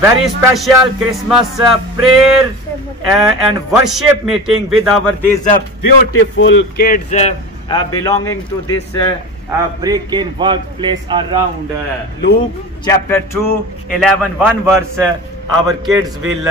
very special Christmas uh, prayer uh, and worship meeting with our these uh, beautiful kids uh, uh, belonging to this uh, brick kiln workplace around Luke chapter 2 11 1 verse our kids will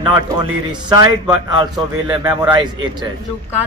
not only recite but also will memorize it. Luke 2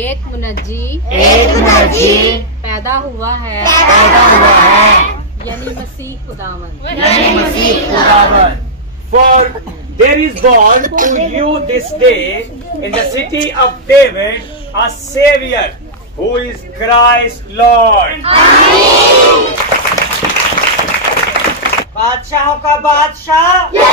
एक मुनजी एक मुनजी पैदा हुआ है। पैदा हुआ है। यानी मसीह खुदावन। यानी मसीह खुदावन। For there is born to you this day in the city of David a saviour who is Christ lord बादशाहों का बादशाह।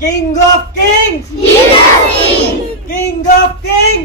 King of kings king of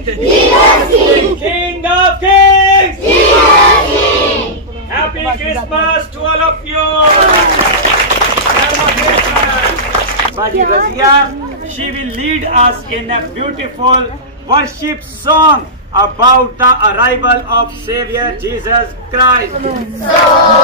King! Of Kings! King of Kings! Happy Christmas to all of you! Baji Razia, she will lead us in a beautiful worship song about the arrival of Savior Jesus Christ. So